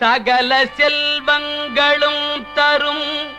சகல செல்வங்களும் தரும்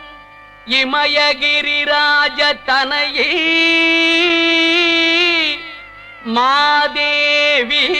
இமயகிரிராஜ தனையே. மாதேவி.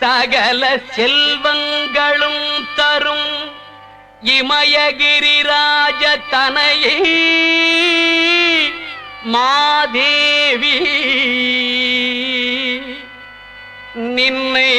சகல செல்வங்களும் தரும் இமயகிரிராஜ தனையே. மாதேவி உன்னை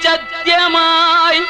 சத்தியமாய்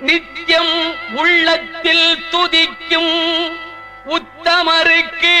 நித்தியம் உள்ளத்தில் துதிக்கும் உத்தமருக்கு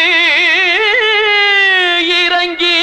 இறங்கி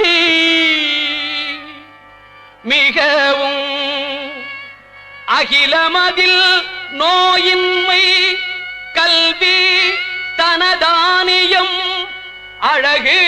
மிகவும் அகிலமதில் நோயின்மை கல்வி தனதானியம் அழகு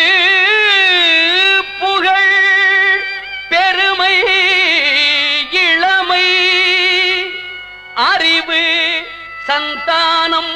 சந்தானம்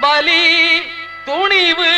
வலி துணிவு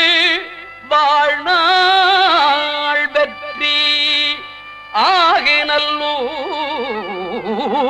வாழ்நாள் வெற்றி ஆகி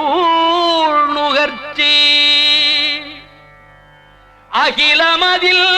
ஆகினல்லூர் நுகர்ச்சி. அகிலமதில்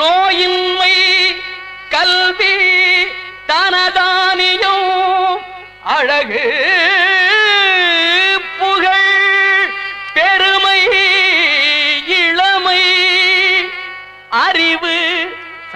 நோயின்மை கல்வி தனதானியம் அழகு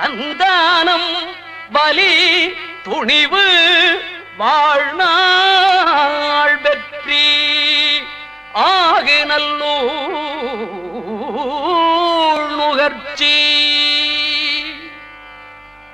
சந்தானம் வலி துணிவு வாழ்நாள் வெற்றி. ஆகு நல்லூர் நுகர்ச்சி.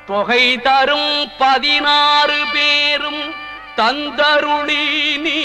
தொகை தரும் பதினாறு பேரும் தந்தருளி நீ.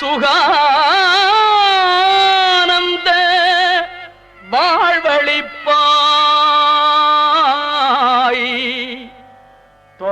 சுகா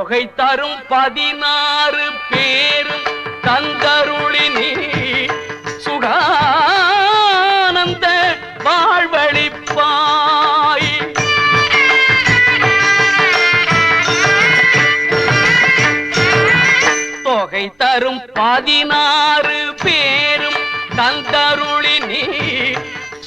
தொகை தரும் பதினாறு பேரும் தந்தருளி நீ சுகானந்த வாழ்வழிப்பாய். தொகை தரும் பதினாறு பேரும் தந்தருளி நீ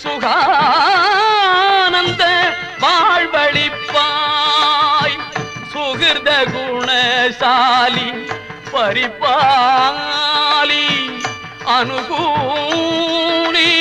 சுகானந்த வாழ்வழிப்பாய். குணசாலி பரிபாலி அனுகூலி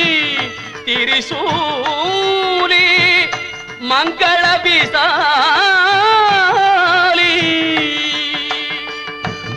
திரிசூலி மங்களபிசாலி.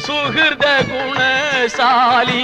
சுகிருத குணசாலி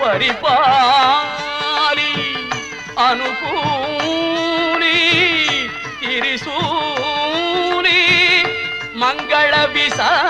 பரிபாலி அனுகூலி திரிசூலி விசாலி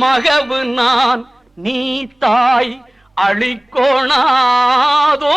மகவு நான் நீ தாய் அழிக்கோணாதோ.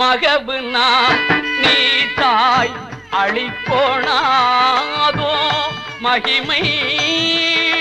மகவு நான் நீ தாய் அழிக்கோணாதோ. மகிமை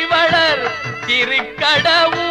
வளர் திருக்கடவும்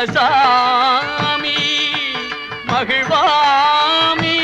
சிவசாமி மகிழ்வாமி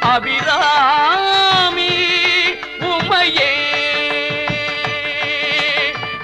அபிராமி உமையே.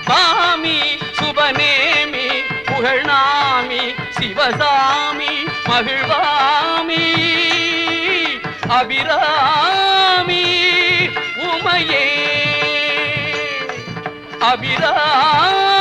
சாமி சுபநேமி புகழ்நாமி சிவசாமி மகிழ்வாமி அபிராமி உமையே. அபிராமி.